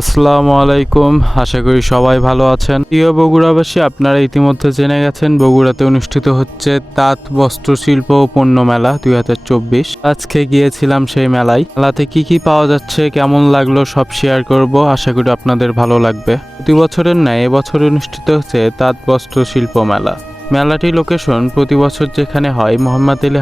আসসালামু আলাইকুম। আশা করি সবাই ভালো আছেন। প্রিয় বগুড়াবাসী, আপনারা ইতিমধ্যে জেনে গেছেন, বগুড়াতে অনুষ্ঠিত হচ্ছে তাঁত বস্ত্র শিল্প ও পণ্য মেলা দুই হাজার চব্বিশ। আজকে গিয়েছিলাম সেই মেলায়। মেলাতে কি কি পাওয়া যাচ্ছে, কেমন লাগল, সব শেয়ার করব। আশা করি আপনাদের ভালো লাগবে। প্রতি বছরের ন্যায় এবছর অনুষ্ঠিত হচ্ছে তাঁত বস্ত্র শিল্প মেলা। মেলাটি লোকেশন প্রতি বছর যেখানে হয়, মোহাম্মদ আলী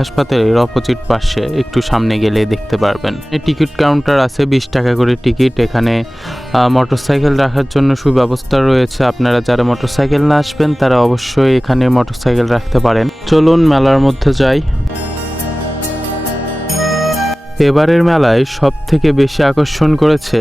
হাসপাতালের অপোজিট পাশে, একটু সামনে গেলে দেখতে পারবেন। টিকিট কাউন্টার আছে, বিশ টাকা করে টিকিট এখানে মোটরসাইকেল রাখার জন্য সুব্যবস্থা রয়েছে। আপনারা যারা মোটরসাইকেল না আসবেন, তারা অবশ্যই এখানে মোটরসাইকেল রাখতে পারেন। চলুন মেলার মধ্যে যাই। এবারের মেলায় সব থেকে বেশি আকর্ষণ করেছে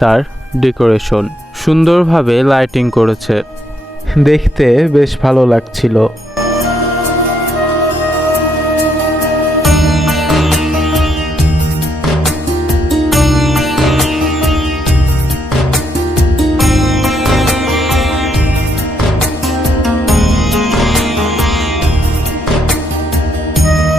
তার ডেকোরেশন সুন্দরভাবে লাইটিং করেছে। দেখতে বেশ ভালো লাগছিল।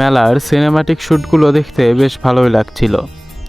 মেলার সিনেমাটিক শ্যুটগুলো দেখতে বেশ ভালোই লাগছিল,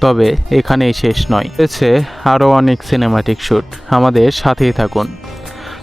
তবে এখানেই শেষ নয়। রয়েছে আরও অনেক সিনেমাটিক শ্যুট আমাদের সাথেই থাকুন।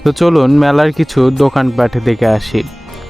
তো চলুন মেলার কিছু দোকানপাট দেখে আসি,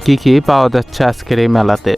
কি কি পাওয়া যাচ্ছে আজকের এই মেলাতে?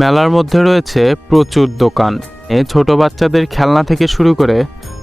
মেলার মধ্যে রয়েছে প্রচুর দোকান, এ ছোট বাচ্চাদের খেলনা থেকে শুরু করে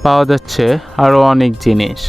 পাওয়া যাচ্ছে আরও অনেক জিনিস।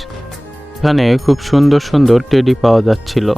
এখানে খুব সুন্দর সুন্দর টেডি পাওয়া যাচ্ছিল।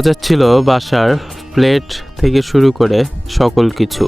পাওয়া যাচ্ছিল বাসার প্লেট থেকে শুরু করে সকল কিছু।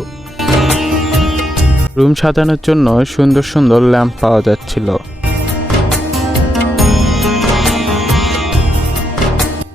রুম সাজানোর জন্য সুন্দর সুন্দর ল্যাম্প পাওয়া যাচ্ছিল।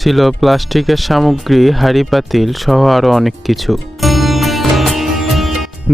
ছিল প্লাস্টিকের সামগ্রী, হাড়ি পাতিল সহ আরও অনেক কিছু।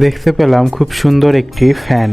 দেখতে পেলাম খুব সুন্দর একটি ফ্যান।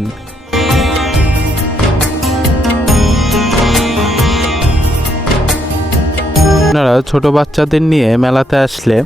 আপনারা ছোট বাচ্চাদের নিয়ে মেলাতে আসলে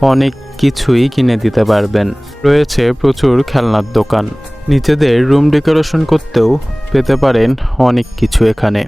অনেক কিছুই কিনে দিতে পারবেন। রয়েছে প্রচুর খেলনার দোকান। নিজেদের রুম ডেকোরেশন করতেও পেতে পারেন অনেক কিছু এখানে।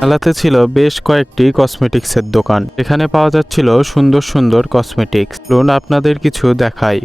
মেলাতে ছিল বেশ কয়েকটি কসমেটিক্সের দোকান। এখানে পাওয়া যাচ্ছিল সুন্দর সুন্দর কসমেটিক্স। লোন আপনাদের কিছু দেখাই।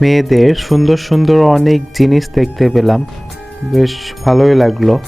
মেয়েদের সুন্দর সুন্দর অনেক জিনিস দেখতে পেলাম। বেশ ভালোই লাগল।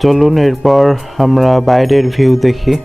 চলুন এরপর আমরা বাইরের ভিউ দেখি।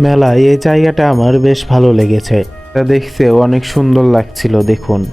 মেলা এই জায়গাটা আমার বেশ ভালো লেগেছে। এটা দেখতেও অনেক সুন্দর লাগছিল, দেখুন।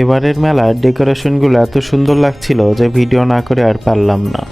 এবারের মেলার ডেকোরেশনগুলো এত সুন্দর লাগছিল যে ভিডিও না করে আর পারলাম না।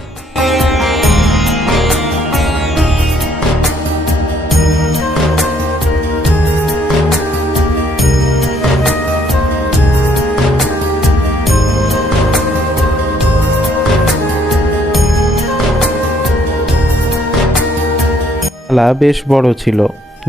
মেলা বেশ বড় ছিল।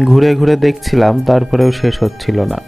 ঘুরে ঘুরে দেখছিলাম, তারপরেও শেষ হচ্ছিল না।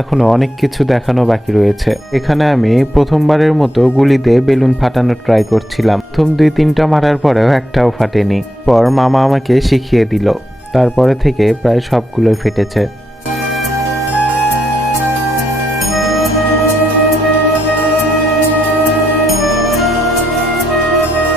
এখনও অনেক কিছু দেখানো বাকি রয়েছে। এখানে আমি প্রথমবারের মতো গুলি দিয়ে বেলুন ফাটানোর ট্রাই করছিলাম। প্রথম দুই তিনটা মারার পরেও একটাও ফাটেনি। পর মামা আমাকে শিখিয়ে দিল। তারপরে থেকে প্রায় সবগুলোই ফেটেছে।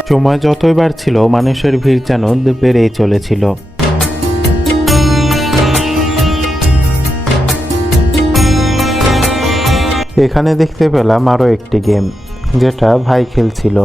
সময় যতই বাড়ছিল, মানুষের ভিড় যেন বেড়েই চলেছিল। এখানে দেখতে পেলাম আরও একটি গেম, যেটা ভাই খেলছিল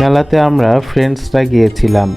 মেলাতে আমরা ফ্রেন্ডসরা গিয়েছিলাম।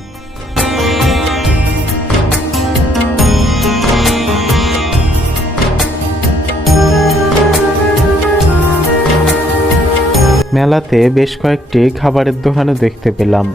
মেলাতে বেশ কয়েকটি খাবারের দোকানও দেখতে পেলাম।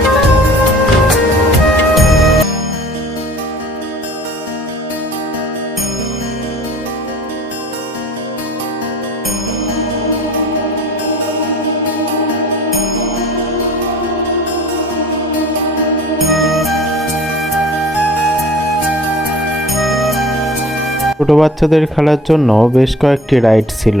ছোট বাচ্চাদের খেলার জন্য বেশ কয়েকটি রাইড ছিল।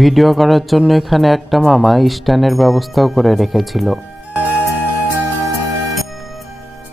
ভিডিও করার জন্য এখানে একটা মামা স্ট্যান্ডের ব্যবস্থাও করে রেখেছিল।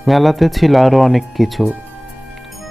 মেলাতে ছিল আরও অনেক কিছু।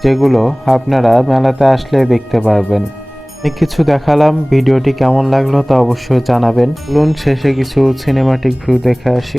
যেগুলো আপনারা মেলাতে আসলে দেখতে পারবেন। অনেক কিছু দেখালাম, ভিডিওটি কেমন লাগল তা অবশ্যই জানাবেন। চলুন শেষে কিছু সিনেমাটিক ভিউ দেখে আসি।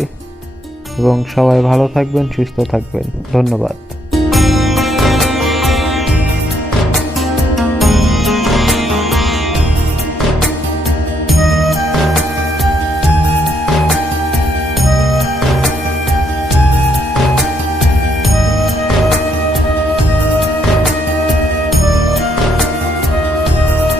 এবং সবাই ভালো থাকবেন, সুস্থ থাকবেন। ধন্যবাদ।